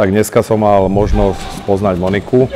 Tak dneska som mal možnosť spoznať Moniku. E,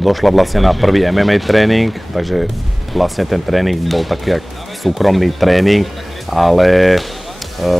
došla vlastne na prvý MMA tréning, takže vlastne ten tréning bol taký jak súkromný tréning, ale e,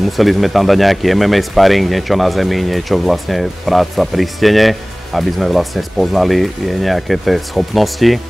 museli sme tam dať nejaký MMA sparring, niečo na zemi, niečo vlastne práca pri stene, aby sme vlastne spoznali jej nejaké tie schopnosti.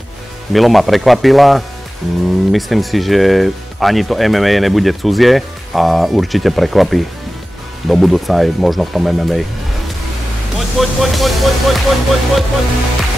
Milo ma prekvapila, myslím si, že ani to MMA nebude cudzie a určite prekvapí do budúca aj možno v tom MMA. Poď, poď, poď, poď, poď, poď, poď, poď, poď.